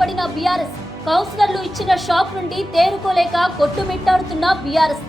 పడిన బీఆర్ఎస్. కౌన్సిలర్లు ఇచ్చిన షాక్ నుండి తేరుకోలేక కొట్టుమిట్టాడుతున్న బీఆర్ఎస్.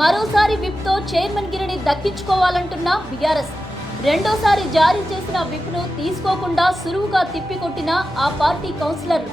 మరోసారి విప్తో చైర్మన్ గిరిని దక్కించుకోవాలంటున్న బీఆర్ఎస్. రెండోసారి జారీ చేసిన విప్ను తీసుకోకుండా సులువుగా తిప్పికొట్టిన ఆ పార్టీ కౌన్సిలర్లు.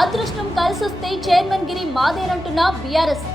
అదృష్టం కలిసొస్తే చైర్మన్ గిరి మాదేనంటున్న బీఆర్ఎస్.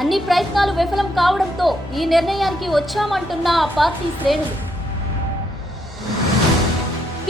అన్ని ప్రయత్నాలు విఫలం కావడంతో ఈ నిర్ణయానికి వచ్చామంటున్న ఆ పార్టీ శ్రేణులు.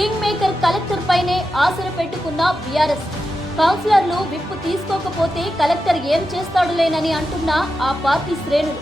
కింగ్ మేకర్ కలెక్టర్ పైనే ఆశలు పెట్టుకున్న బీఆర్ఎస్ కౌన్సిలర్లు విప్పు తీసుకోకపోతే కలెక్టర్ ఏం చేస్తాడులేనని అంటున్న ఆ పార్టీ శ్రేణులు.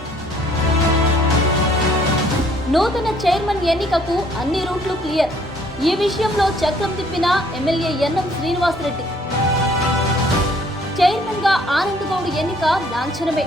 నూతన చైర్మన్ ఎన్నికకు అన్ని రూట్లు క్లియర్. ఈ విషయంలో చక్రం తిప్పిన ఎమ్మెల్యే ఎన్ఎం శ్రీనివాసరెడ్డి చైర్మన్గా ఆనంద్ గౌడ్ ఎన్నిక లాంఛనమే.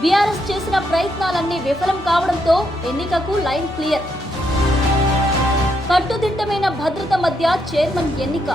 బీఆర్ఎస్ చేసిన ప్రయత్నాలన్నీ విఫలం కావడంతో ఎన్నికకు లైన్ క్లియర్. కట్టుదిట్టమైన భద్రత మధ్య చైర్మన్ ఎన్నిక.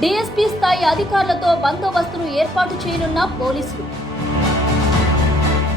డీఎస్పీ స్థాయి అధికారులతో బందోబస్తును ఏర్పాటు చేయనున్న పోలీసులు.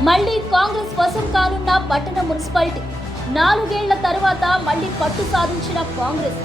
మళ్ళీ కాంగ్రెస్ వశం కానున్న పట్టణ మున్సిపాలిటీ. నాలుగేళ్ళ తర్వాత మళ్ళీ పట్టు సాధించిన కాంగ్రెస్.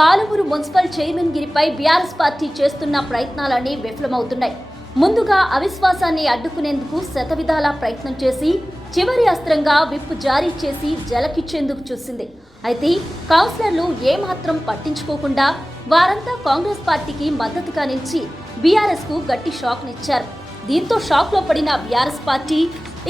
పాలమూరు మున్సిపల్ చైర్మన్ గిరిపై బీఆర్ఎస్ పార్టీ చేస్తున్న ప్రయత్నాలన్నీ విఫలమవుతున్నాయి. ముందుగా అవిశ్వాసాన్ని అడ్డుకునేందుకు శతవిధాల ప్రయత్నం చేసి చివరి అస్త్రంగా విప్పు జారీ చేసి జలకిచ్చేందుకు చూసింది. అయితే కౌన్సిలర్లు ఏమాత్రం పట్టించుకోకుండా వారంతా కాంగ్రెస్ పార్టీకి మద్దతుగా నిలిచి బీఆర్ఎస్కు గట్టి షాక్నిచ్చారు దీంతో షాక్లో పడిన బీఆర్ఎస్ పార్టీ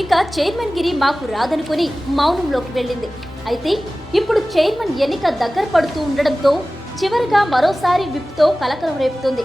ఇక చైర్మన్ గిరి మాకు రాదనుకుని మౌనంలోకి వెళ్ళింది. అయితే ఇప్పుడు చైర్మన్ ఎన్నిక దగ్గర పడుతూ ఉండడంతో చివరిగా మరోసారి విప్తో కలకలం రేపుతుంది.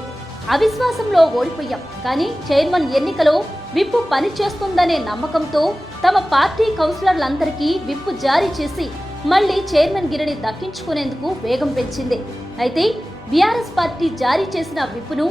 అవిశ్వాసంలో ఓడిపోయాం. కానీ చైర్మన్ ఎన్నికలో విప్పు పనిచేస్తుందనే నమ్మకంతో తమ పార్టీ కౌన్సిలర్లందరికీ విప్పు జారీ చేసి మళ్ళీ చైర్మన్ గిరిని దక్కించుకునేందుకు వేగం పెంచింది. అయితే బీఆర్ఎస్ పార్టీ జారీ చేసిన విప్పును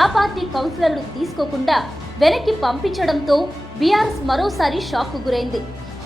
ఆ పార్టీ కౌన్సిలర్లు తీసుకోకుండా వెనక్కి పంపించడంతో బీఆర్ఎస్ మరోసారి షాక్కు గురైంది.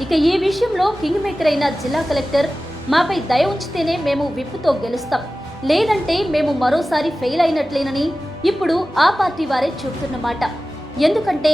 ఇక ఈ విషయంలో కింగ్ మేకర్ అయిన జిల్లా కలెక్టర్ మాపై దయ ఉంచితేనే మేము విప్పుతో గెలుస్తాం. లేదంటే మేము మరోసారి ఫెయిల్ అయినట్లేనని ఇప్పుడు ఆ పార్టీ వారే చెబుతున్నమాట ఎందుకంటే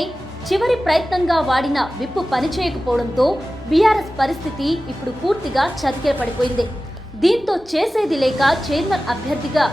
చివరి ప్రయత్నంగా వాడిన విప్పు పనిచేయకపోవడంతో బీఆర్ఎస్ పరిస్థితి ఇప్పుడు పూర్తిగా చతికే పడిపోయింది. దీంతో చేసేది లేక చైర్మన్ అభ్యర్థిగా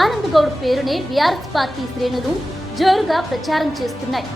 ఆనంద్ గౌడ్ పేరునే బీఆర్ఎస్ పార్టీ శ్రేణులు జోరుగా ప్రచారం చేస్తున్నాయి.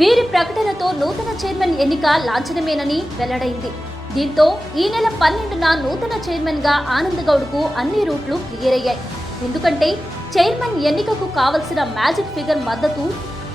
వీరి ప్రకటనతో నూతన చైర్మన్ ఎన్నిక లాంఛనమేనని వెల్లడైంది. దీంతో ఈ నెల పన్నెండున నూతన చైర్మన్గా ఆనంద్ గౌడ్కు అన్ని రూట్లు క్లియర్ అయ్యాయి ఎందుకంటే చైర్మన్ ఎన్నికకు కావలసిన మ్యాజిక్ ఫిగర్ మద్దతు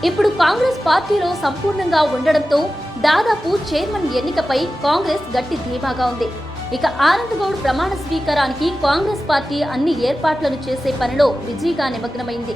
ఇప్పుడు కాంగ్రెస్ పార్టీలో సంపూర్ణంగా ఉండడంతో దాదాపు చైర్మన్ ఎన్నికపై కాంగ్రెస్ గట్టి ధీమాగా ఉంది. ఇక ఆనంద్ గౌడ్ ప్రమాణ స్వీకారానికి కాంగ్రెస్ పార్టీ అన్ని ఏర్పాట్లను చేసే పనిలో బిజీగా నిమగ్నమైంది.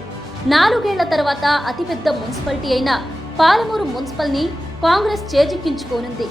నాలుగేళ్ళ తర్వాత అతిపెద్ద మున్సిపాలిటీ అయిన పాలమూరు మున్సిపల్ని కాంగ్రెస్ చేజిక్కించుకోనుంది.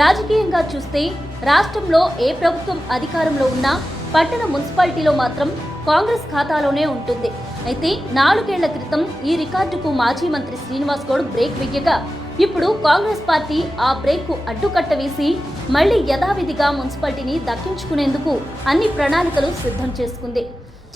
రాజకీయంగా చూస్తే రాష్ట్రంలో ఏ ప్రభుత్వం అధికారంలో ఉన్నా పట్టణ మున్సిపాలిటీలో మాత్రం కాంగ్రెస్ ఖాతాలోనే ఉంటుంది. అయితే నాలుగేళ్ళ క్రితం ఈ రికార్డుకు మాజీ మంత్రి శ్రీనివాస్ గౌడ్ బ్రేక్ వెయ్యగా ఇప్పుడు కాంగ్రెస్ పార్టీ ఆ బ్రేక్కు అడ్డుకట్ట వేసి మళ్ళీ యథావిధిగా మున్సిపాలిటీని దక్కించుకునేందుకు అన్ని ప్రణాళికలు సిద్ధం చేసుకుంది.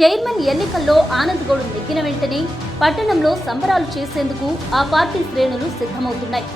చైర్మన్ ఎన్నికల్లో ఆనంద్ గౌడ్ నెగ్గిన వెంటనే పట్టణంలో సంబరాలు చేసేందుకు ఆ పార్టీ శ్రేణులు సిద్ధమవుతున్నాయి.